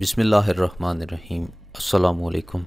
بسم اللہ الرحمن الرحیم۔ السلام علیکم۔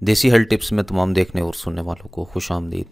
دیسی ہیل ٹپس میں تمام دیکھنے اور سننے والوں کو خوش آمدید۔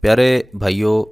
پیارے بھائیوں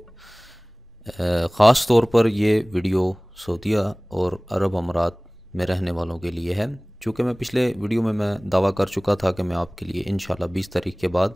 خاص طور پر یہ ویڈیو سعودیہ اور عرب امارات میں رہنے والوں کے لیے ہے۔ چونکہ میں پچھلے ویڈیو میں میں دعویٰ کر چکا تھا کہ میں آپ کے لیے انشاءاللہ بیس تاریخ کے بعد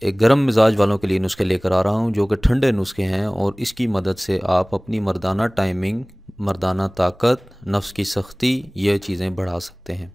ایک گرم مزاج والوں کے لیے نسخے لے کر آ رہا ہوں جو کہ ٹھنڈے نسخے ہیں اور اس کی مدد سے آپ اپنی مردانہ ٹائمنگ، مردانہ طاقت، نفس کی سختی، یہ چیزیں بڑھا سکتے ہیں۔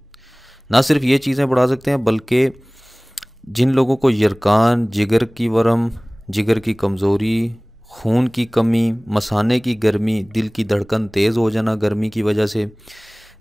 نہ صرف یہ چیزیں بڑھا سکتے ہیں بلکہ جن لوگوں کو یرکان، جگر کی ورم، جگر کی کمزوری، خون کی کمی، مسانے کی گرمی، دل کی دھڑکن تیز ہو جانا گرمی کی وجہ سے،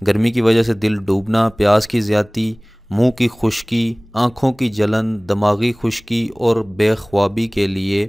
گرمی کی وجہ سے دل ڈوبنا، پیاس کی زیادتی منہ کی خشکی، آنکھوں کی جلن، دماغی خشکی اور بے خوابی کے لیے۔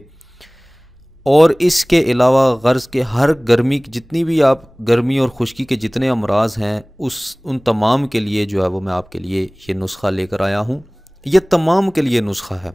اور اس کے علاوہ غرض کے ہر گرمی جتنی بھی آپ گرمی اور خشکی کے جتنے امراض ہیں، اس، ان تمام کے لیے جو ہے وہ میں آپ کے لیے یہ نسخہ لے کر آیا ہوں۔ یہ تمام کے لیے نسخہ ہے۔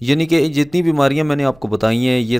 یعنی کہ جتنی بیماریاں میں نے آپ کو بتائی ہیں، یہ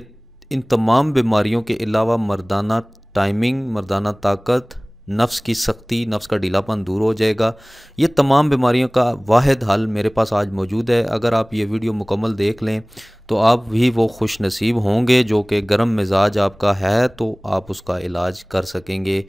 ان تمام بیماریوں کے علاوہ مردانہ ٹائمنگ مردانہ طاقت نفس کی سختی، نفس کا ڈھیلا پن دور ہو جائے گا۔ یہ تمام بیماریوں کا واحد حل میرے پاس آج موجود ہے۔ اگر آپ یہ ویڈیو مکمل دیکھ لیں تو آپ بھی وہ خوش نصیب ہوں گے جو کہ گرم مزاج آپ کا ہے تو آپ اس کا علاج کر سکیں گے،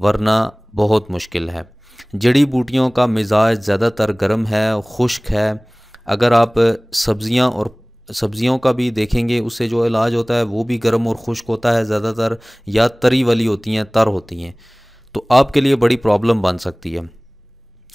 ورنہ بہت مشکل ہے۔ جڑی بوٹیوں کا مزاج زیادہ تر گرم ہے، خشک ہے۔ اگر آپ سبزیاں اور سبزیوں کا بھی دیکھیں گے، اس سے جو علاج ہوتا ہے وہ بھی گرم اور خشک ہوتا ہے۔ زیادہ تر یا تری والی ہوتی ہیں، تر ہوتی ہیں۔ تو آپ کے لیے بڑی پرابلم بن سکتی ہے۔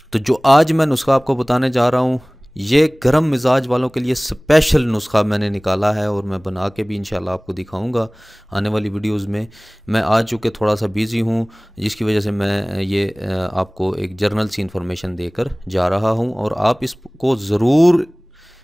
تو جو آج میں نسخہ آپ کو بتانے جا رہا ہوں، یہ گرم مزاج والوں کے لیے سپیشل نسخہ میں نے نکالا ہے اور میں بنا کے بھی انشاءاللہ آپ کو دکھاؤں گا آنے والی ویڈیوز میں۔ میں آج چونکہ تھوڑا سا بیزی ہوں، جس کی وجہ سے میں یہ آپ کو ایک جرنل سی انفارمیشن دے کر جا رہا ہوں اور آپ اس کو ضرور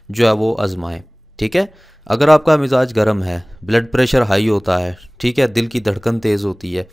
جو ہے وہ آزمائیں۔ ٹھیک ہے؟ اگر آپ کا مزاج گرم ہے بلڈ پریشر ہائی ہوتا ہے، ٹھیک ہے، دل کی دھڑکن تیز ہوتی ہے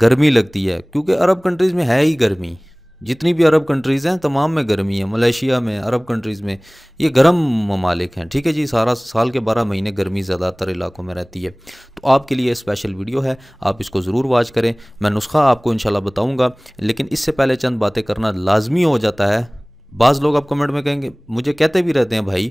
گرمی لگتی ہے، کیونکہ عرب کنٹریز میں ہے ہی گرمی۔ جتنی بھی عرب کنٹریز ہیں، تمام میں گرمی ہے۔ ملیشیا میں، عرب کنٹریز میں۔ یہ گرم ممالک ہیں، ٹھیک ہے جی؟ سارا سال کے بارہ مہینے گرمی زیادہ تر علاقوں میں رہتی ہے۔ تو آپ کے لیے اسپیشل ویڈیو ہے۔ آپ اس کو ضرور واچ کریں۔ میں نسخہ آپ کو انشاءاللہ بتاؤں گا۔ لیکن اس سے پہلے چند باتیں کرنا لازمی ہو جاتا ہے۔ بعض لوگ آپ کمنٹ میں کہیں گے، مجھے کہتے بھی رہتے ہیں، بھائی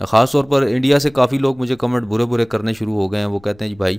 خاص طور پر انڈیا سے کافی لوگ مجھے کمنٹ برے برے کرنے شروع ہو گئے ہیں۔ وہ کہتے ہیں جی بھائی،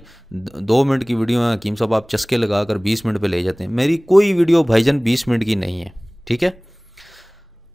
دو منٹ کی ویڈیو ہیں، حکیم صاحب آپ چسکے لگا کر بیس منٹ پہ لے جاتے ہیں۔ میری کوئی ویڈیو بھائی جان بیس منٹ کی نہیں ہے، ٹھیک ہے؟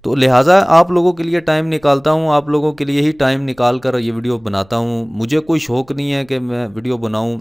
تو لہٰذا آپ لوگوں کے لیے ٹائم نکالتا ہوں، آپ لوگوں کے لیے ہی ٹائم نکال کر یہ ویڈیو بناتا ہوں۔ مجھے کوئی شوق نہیں ہے کہ میں ویڈیو بناؤں۔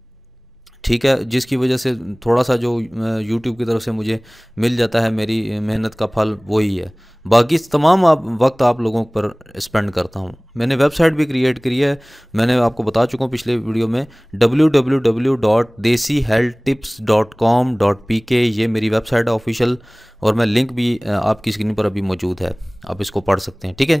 ٹھیک ہے، جس کی وجہ سے تھوڑا سا جو یوٹیوب کی طرف سے مجھے مل جاتا ہے، میری محنت کا پھل وہی ہے۔ باقی تمام آپ، وقت آپ لوگوں پر اسپینڈ کرتا ہوں۔ میں نے ویب سائٹ بھی کریٹ کری ہے۔ میں نے آپ کو بتا چکا ہوں پچھلے ویڈیو میں۔ W W W dot desi health tips dot com dot P K یہ میری ویب سائٹ ہے آفیشیل اور میں لنک بھی آپ کی اسکرین پر ابھی موجود ہے۔ آپ اس کو پڑھ سکتے ہیں، ٹھیک ہے؟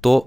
تو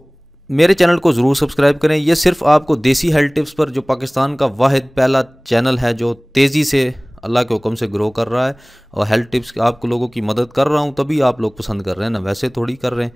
میرے چینل کو ضرور سبسکرائب کریں۔ یہ صرف آپ کو دیسی ہیلتھ ٹپس پر جو پاکستان کا واحد پہلا چینل ہے جو تیزی سے اللہ کے حکم سے گرو کر رہا ہے اور ہیلتھ ٹپس آپ کو لوگوں کی مدد کر رہا ہوں، تبھی آپ لوگ پسند کر رہے ہیں نا ویسے تھوڑی کر رہے ہیں۔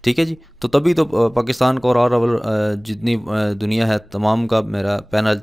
ٹھیک ہے جی؟ تو تبھی تو پاکستان کو اور اور جتنی دنیا ہے، تمام کا میرا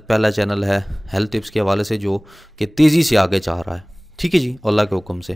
پہلا چینل ہے ہیلتھ ٹپس کے حوالے سے جو کہ تیزی سے آگے چاہ رہا ہے۔ ٹھیک ہے جی؟ اللہ کے حکم سے۔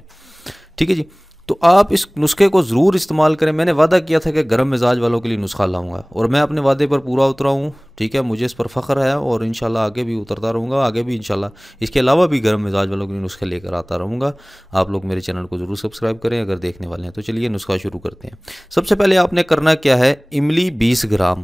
ٹھیک ہے جی؟ تو آپ اس نسخے کو ضرور استعمال کریں۔ میں نے وعدہ کیا تھا کہ گرم مزاج والوں کے لیے نسخہ لاؤں گا اور میں اپنے وعدے پر پورا اترا ہوں۔ ٹھیک ہے، مجھے اس پر فخر ہے اور انشاءاللہ آگے بھی اترتا رہوں گا۔ آگے بھی انشاءاللہ اس کے علاوہ بھی گرم مزاج والوں کے لیے نسخے لے کر آتا رہوں گا۔ آپ لوگ میرے چینل کو ضرور سبسکرائب کریں۔ اگر دیکھنے والے ہیں تو چلیے نسخہ شروع کرتے ہیں۔ سب سے پہلے آپ نے کرنا کیا ہے؟ املی بیس گرام۔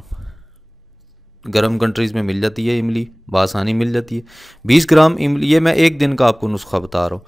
گرم کنٹریز میں مل جاتی ہے املی، بآسانی مل جاتی ہے۔ بیس گرام املی، یہ میں ایک دن کا آپ کو نسخہ بتا رہا ہوں۔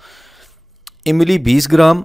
املی بیس گرام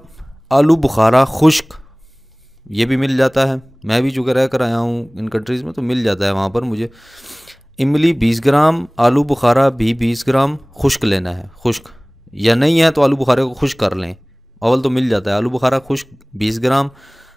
آلو بخارا خشک، یہ بھی مل جاتا ہے۔ میں بھی چونکہ رہ کر آیا ہوں ان کنٹریز میں تو مل جاتا ہے وہاں پر۔ مجھے املی بیس گرام، آلو بخارا بھی بیس گرام خشک لینا ہے، خشک۔ یا نہیں ہے تو آلو بخارے کو خشک کر لیں۔ اول تو مل جاتا ہے۔ آلو بخارا خشک بیس گرام،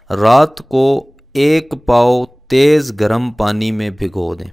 رات کو ایک پاؤ تیز گرم پانی میں بھگو دیں۔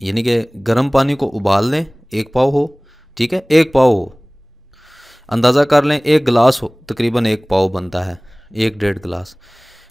یعنی کہ گرم پانی کو ابال لیں ایک پاؤ ہو، ٹھیک ہے؟ ایک پاؤ ہو۔ اندازہ کر لیں ایک گلاس ہو، تقریباً ایک پاؤ بنتا ہے، ایک ڈیڑھ گلاس۔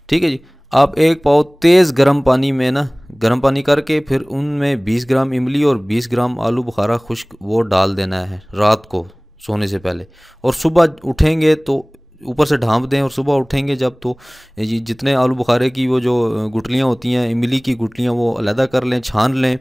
ٹھیک ہے جی۔ آپ ایک پاؤ تیز گرم پانی میں نا، گرم پانی کر کے پھر ان میں بیس گرام املی اور بیس گرام آلو بخارا خشک وہ ڈال دینا ہے رات کو سونے سے پہلے۔ اور صبح اٹھیں گے تو اوپر سے ڈھانپ دیں اور صبح اٹھیں گے جب تو جی جتنے آلو بخارے کی وہ جو گٹلیاں ہوتی ہیں، املی کی گٹلیاں وہ علیحدہ کر لیں، چھان لیں۔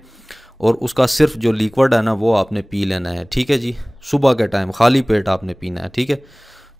اور اس کا صرف جو لیکوڈ ہے نا وہ آپ نے پی لینا ہے، ٹھیک ہے جی؟ صبح کے ٹائم، خالی پیٹ آپ نے پینا ہے، ٹھیک ہے؟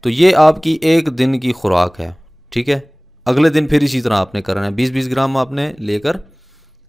تو یہ آپ کی ایک دن کی خوراک ہے، ٹھیک ہے؟ اگلے دن پھر اسی طرح آپ نے کرنا ہے، بیس بیس گرام آپ نے لے کر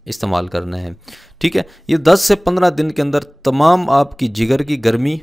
استعمال کرنا ہے، ٹھیک ہے؟ یہ دس سے پندرہ دن کے اندر تمام آپ کی جگر کی گرمی،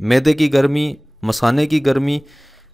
میدے کی گرمی، مسانے کی گرمی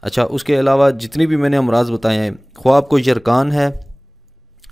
اچھا اس کے علاوہ جتنی بھی میں نے امراض بتائے ہیں خواہ آپ کو یرکان ہے،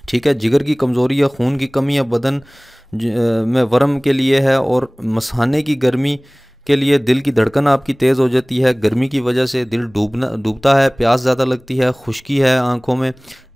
ٹھیک ہے؟ جگر کی کمزوری ہے، خون کی کمی ہے، بدن جی، میں ورم کے لیے ہے اور مسانے کی گرمی کے لیے دل کی دھڑکن آپ کی تیز ہو جاتی ہے، گرمی کی وجہ سے دل ڈوبنا، ڈوبتا ہے، پیاس زیادہ لگتی ہے، خشکی ہے آنکھوں میں،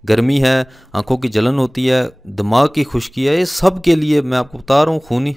گرمی ہے، آنکھوں کی جلن ہوتی ہے، دماغ کی خشکی ہے، یہ سب کے لیے میں آپ کو بتا رہا ہوں خونی،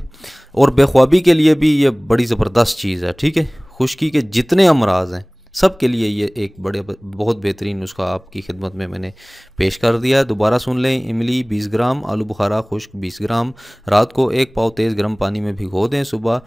اور بے خوابی کے لیے بھی یہ بڑی زبردست چیز ہے، ٹھیک ہے؟ خشکی کے جتنے امراض ہیں سب کے لیے یہ ایک بڑے بہت بہترین نسخہ آپ کی خدمت میں میں نے پیش کر دیا دوبارہ سن لیں، املی بیس گرام، آلو بخارا خشک بیس گرام۔ رات کو ایک پاؤ تیز گرم پانی میں بھگو دیں۔ صبح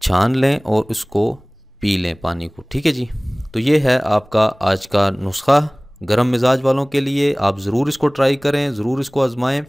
چھان لیں اور اس کو پی لیں پانی کو۔ ٹھیک ہے جی؟ تو یہ ہے آپ کا آج کا نسخہ۔ گرم مزاج والوں کے لیے آپ ضرور اس کو ٹرائی کریں، ضرور اس کو آزمائیں۔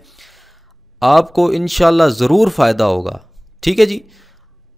آپ کو انشاءاللہ ضرور فائدہ ہوگا۔ ٹھیک ہے جی؟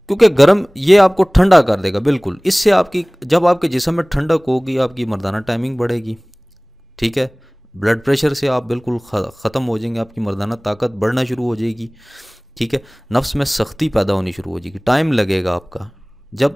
کیونکہ گرم یہ آپ کو ٹھنڈا کر دے گا، بالکل۔ اس سے آپ کی، جب آپ کے جسم میں ٹھنڈک ہوگی، آپ کی مردانہ ٹائمنگ بڑھے گی۔ ٹھیک ہے؟ بلڈ پریشر سے آپ بالکل ختم ہو جائیں گے، آپ کی مردانہ طاقت بڑھنا شروع ہو جائے گی۔ ٹھیک ہے؟ نفس میں سختی پیدا ہونی شروع ہو جائے گی۔ ٹائم لگے گا آپ کا۔ جب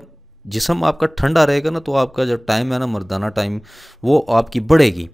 جسم آپ کا ٹھنڈا رہے گا نا، تو آپ کا جو ٹائم ہے نا، مردانہ ٹائم وہ آپ کی بڑھے گی۔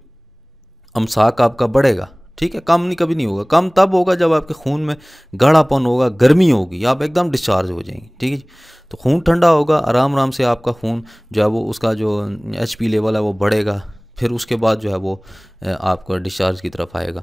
امساک آپ کا بڑھے گا۔ ٹھیک ہے کم نہیں، کبھی نہیں ہوگا۔ کم تب ہوگا جب آپ کے خون میں گاڑھا پن ہوگا، گرمی ہوگی، آپ ایک دم ڈسچارج ہو جائیں گے ٹھیک ہے جی۔ تو خون ٹھنڈا ہوگا، آرام آرام سے آپ کا خون جو ہے وہ، اس کا جو ایچ پی لیول ہے وہ بڑھے گا۔ پھر اس کے بعد جو ہے وہ آپ کا ڈسچارج کی طرف آئے گا۔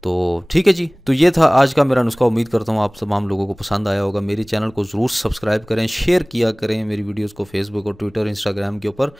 تو ٹھیک ہے جی تو یہ تھا آج کا میرا نسخہ۔ امید کرتا ہوں آپ تمام لوگوں کو پسند آیا ہوگا۔ میری چینل کو ضرور سبسکرائب کریں شیئر کیا کریں میری ویڈیوز کو فیس بک اور ٹویٹر انسٹاگرام کے اوپر۔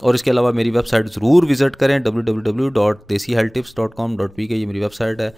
اور اس کے علاوہ میری ویب سائٹ ضرور وزٹ کریں W W W dot desi health tips dot com dot P K یہ میری ویب سائٹ ہے۔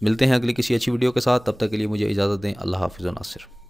ملتے ہیں اگلی کسی اچھی ویڈیو کے ساتھ، تب تک کے لیے مجھے اجازت دیں۔ اللہ حافظ و ناصر۔